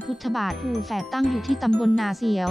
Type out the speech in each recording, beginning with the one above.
ระพุทธบาทภูแฝดตั้งอยู่ที่ตำบลนาเสียว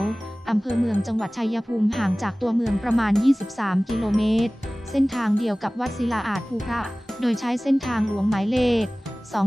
อำเภอเมืองจังหวัดชัยภูมิห่างจากตัวเมืองประมาณ 23 กิโลเมตร เส้นทางเดียวกับวัดศิลาอาจภูพระ โดยใช้เส้นทางหลวงหมายเลข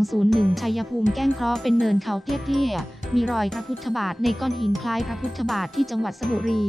201 ชัยภูมิแก้งเคราะห์เป็นเนินเขาเตี้ยๆ มีรอยพระพุทธบาทในก้อนหินคล้ายพระพุทธบาทที่จังหวัดสระบุรี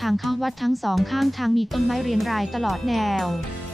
ทางเข้าวัดทั้งสองข้างทางมีต้นไม้เรียงรายตลอดแนว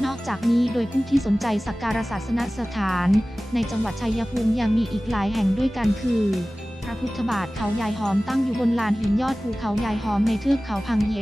นอกจากนี้โดยผู้ที่สนใจสักการะศาสนสถาน ในจังหวัดชัยภูมิยังมีอีกหลายแห่งด้วยกันคือ ระพุทธบาทเขายายหอมตั้งอยู่บนลานหินยอดภูเขายายหอมในเทือกเขาพังเย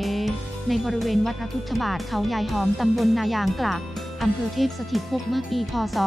ในบริเวณวัดพระพุทธบาทเขายายหอมตำบลนายางกลักอำเภอเทพสถิตพบเมื่อปีพศ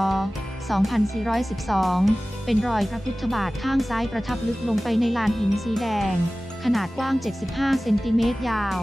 2412 เป็นรอยพระพุทธบาทข้างซ้ายประทับลึกลงไปในลานหินสีแดง ขนาดกว้าง 75 เซนติเมตรยาว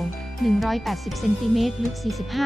180 เซนติเมตรลึก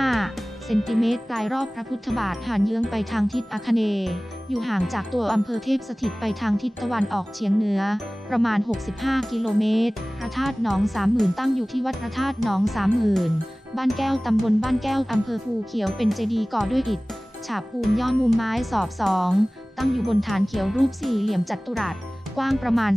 45 เซนติเมตรปลายรอบพระพุทธบาทหันเยื้องไปทางทิศอาคเนย์ อยู่ห่างจากตัวอำเภอเทพสถิตไปทางทิศตะวันออกเฉียงเหนือ ประมาณ 65 กิโลเมตร พระธาตุหนองสามหมื่นตั้งอยู่ที่วัดพระธาตุหนองสามหมื่นบ้านแก้วตำบลบ้านแก้วอำเภอภูเขียวเป็นเจดีย์ก่อด้วยอิฐ ฉาบปูนย่อมุมไม้สอบสอง ตั้งอยู่บนฐานเขียวรูปสี่เหลี่ยมจัตุรัส กว้างประมาณ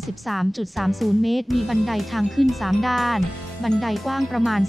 13.30 เมตร มีบันไดทางขึ้น 3 ด้าน บันไดกว้างประมาณ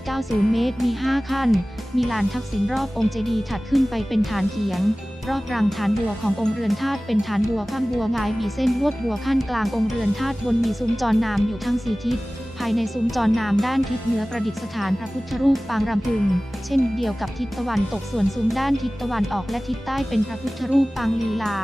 4.90 เมตร มี 5 ขั้น มีลานทักษิณรอบองค์เจดีย์ถัดขึ้นไปเป็นฐานเขียง รอบรังฐานบัวขององค์เรือนธาตุเป็นฐานบัวข้ามบัวงายมีเส้นลวดบัวขั้นกลางองค์เรือนธาตุบนมีซุ้มจรนามอยู่ทั้งสี่ทิศ ภายในซุ้มจรนามด้านทิศเหนือประดิษฐานพระพุทธรูปปางรำพึง เช่นเดียวกับทิศตะวันตกส่วนซุ้มด้านทิศตะวันออกและทิศใต้เป็นพระพุทธรูปปางลีลา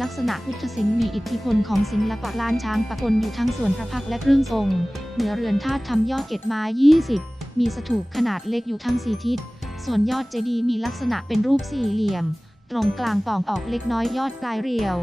ลักษณะพุทธศิลป์มีอิทธิพลของศิลปะล้านช้างปะปนอยู่ทั้งส่วนพระพักและเครื่องทรง เหนือเรือนธาตุทำยอดเกตไม้ 20 มีสถูปขนาดเล็กอยู่ทั้งสี่ทิศ ส่วนยอดเจดีย์มีลักษณะเป็นรูปสี่เหลี่ยม ตรงกลางป่องออกเล็กน้อยยอดปลายเรียว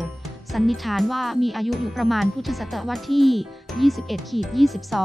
สันนิษฐานว่ามีอายุอยู่ประมาณพุทธศตวรรษที่ 21ขีด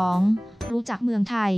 22 รู้จักเมืองไทย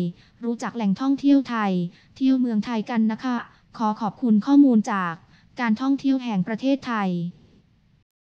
รู้จักแหล่งท่องเที่ยวไทย เที่ยวเมืองไทยกันนะคะ ขอขอบคุณข้อมูลจากการท่องเที่ยวแห่งประเทศไทย